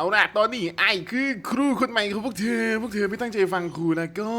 เอาล่ะตอนนี้ไอ้คือครูคนใหม่ของพวกเธอ พวกเธอไม่ตั้งใจฟังครูนะก็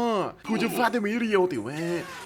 ครูจะฟาดด้วยไม้เรียวแต่ว่า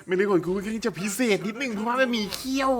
ไม่เรียวของครูค่อนข้างจะพิเศษนิดนึงเพราะว่ามันมีเขี้ยว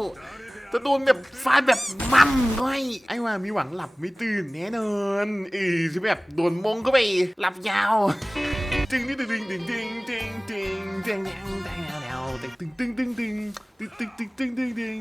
จะโดนแบบฟาดแบบมั่มก้อยไอ้ว่ามีหวังหลับไม่ตื่นแน่นอนเออจะแบบโดนมงเข้าไปหลับยาวจึงนี่ตึงตึงตึงตึงตึงตึงตึงตึงตึงตึงตึงตึงตึงตึงตึงตึงตึงตึงตึง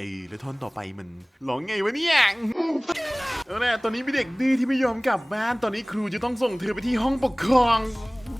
เอ้ยแล้วท่อนต่อไปมันร้องไงวะเนี่ยเอาละตอนนี้มีเด็กดื้อที่ไม่ยอมกลับบ้าน ตอนนี้ครูจะต้องส่งเธอไปที่ห้องปกครอง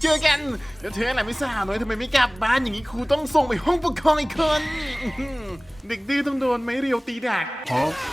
เจอกันเดี๋ยวเธอน่ะไม่ทราบน้อยทำไมไม่กลับบ้านอย่างนี้ครูต้องส่งไปห้องปกครองอีกคนอื้อหือเด็กดื้อต้องโดนไม้เรียวตีดัก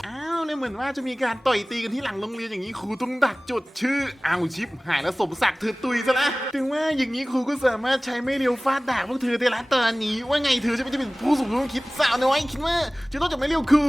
อ้า เนี่ยเหมือนว่าจะมีการต่อยตีกันที่หลังโรงเรียนอย่างนี้ครูต้องดักจดชื่อเอาชิปหายแล้วสมศักดิ์เธอตุยซะละถึงว่าอย่างนี้ครูก็สามารถใช้ไม้เรียวฟาดดากพวกเธอได้ละตอนนี้ว่าไงเธอจะไม่จะเป็นผู้สูงรู้คิดสาวน้อยคิดว่าจะต้องจับไม้เรียวครู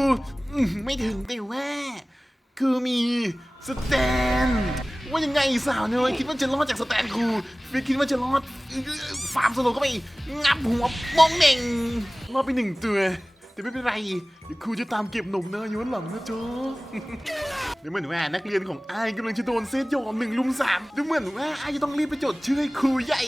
อื้อไม่ถึงแต่ว่าคือมีสแตนว่ายังไงสาวน้อยคิดว่าจะรอดจากสแตนครูฟิกคิดว่าจะรอดฟาร์มสโลว์เข้าไปงับหัวมองเหน่งรอดไปหนึ่งตัว แต่ไม่เป็นไรเดี๋ยวครูจะตามเก็บหนมเนยย้อนหลังนะจ๊ะ เดี๋ยวเหมือนว่านักเรียนของไอ้ายกำลังจะโดนเซตโยมหนึ่งลุมสามดูเหมือนว่าไอ้ายจะต้องรีบไปจดชื่อให้ครูใหญ่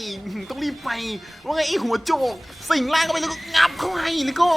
ต้องรีบไป ว่าไงไอ้หัวโจก สิ่งล่างเข้าไปแล้วก็งับเข้าไปแล้วก็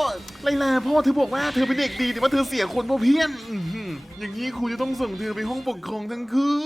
ไลลาพ่อเธอบอกว่าเธอเป็นเด็กดีแต่ว่าเธอเสียคนเพราะเพี้ยนอื้อหืออย่างนี้ครูจะต้องส่งเธอไปห้องปกครองทั้งคู่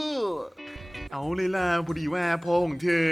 เอาเลยล่ะพอดีว่าพ่อของเธอ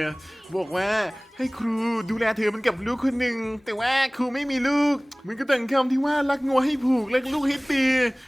บอกว่าให้ครูดูแลเธอเหมันกับลูกคนหนึ่งแต่ว่าครูไม่มีลูกมือนกับแต่งคำที่ว่ารักงัวให้ผูกรักลูกให้ตี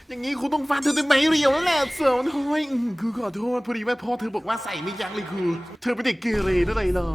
อย่างนี้ครูต้องฟาดเธอด้วยไม้เรียวแล้วแหละเสาวน้อยอืมครูขอโทษพอดีว่าพ่อเธอบอกว่าใส่ไม่ยั้งเลยครูเธอเป็นเด็กเกเรนั่นเลยหรอ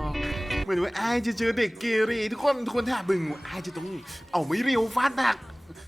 เหมือนว่าไอายจะเจอเด็กเกเรทุกคนทุกคนถ้าบึงว่าอายจะต้องเอาไม้เรียวฟาดดัก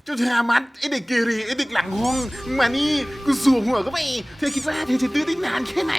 เจ้าชามัดไอเด็กเกเรไอเด็กหลังห้องมานี่กูสวมหัวเข้าไปเธอคิดว่าเธอจะดื้อได้นานแค่ไหน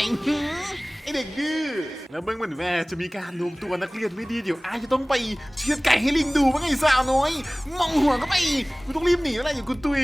ไอเด็กดื้อแล้วเบิ้งเหมือนแม่จะมีการรวมตัวนักเรียนไม่ดีเดี๋ยวอาจะต้องไปเชือดไก่ให้ลิงดูบ้างไอ้สาวน้อยมองหัวเข้าไปกูต้องรีบหนีแล้วแหละอย่ากูตุย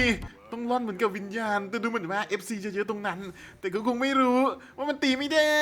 ต้องร่อนเหมือนกับวิญญาณ แต่ดูเหมือนว่า FC จะเยอะตรงนั้น แต่ก็คงไม่รู้ว่ามันตีไม่ได้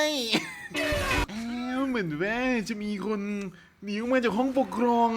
อ้าเหมือนว่าจะมีคนหนีออกมาจากห้องปกครอง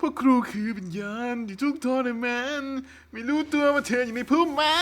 พวกครูคือวิญญาณที่ทุกข์ทรมานไม่รู้ตัวว่าเธออยู่ในพุ่มไม้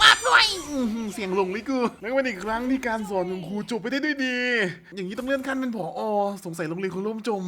มาด้วยอื้อหือเสียงลงเลยกูแล้ววันอีกครั้งที่การสอนของครูจบไปได้ด้วยดี อย่างนี้ต้องเลื่อนขั้นเป็นผออสงสัยโรงเรียนเขาล่มจม